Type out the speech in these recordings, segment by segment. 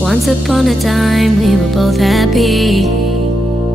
Once upon a time, we were both happy.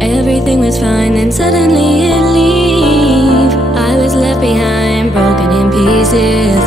Everything was fine, then suddenly it leave. I was left behind, broken in pieces.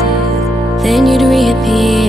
Then you'd reappear.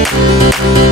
If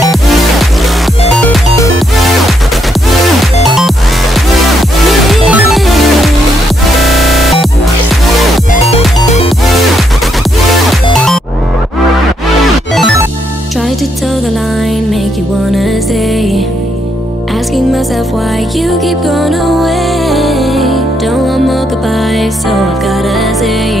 wanna. Asking myself why you keep going away. Don't want more goodbyes, so I've gotta say.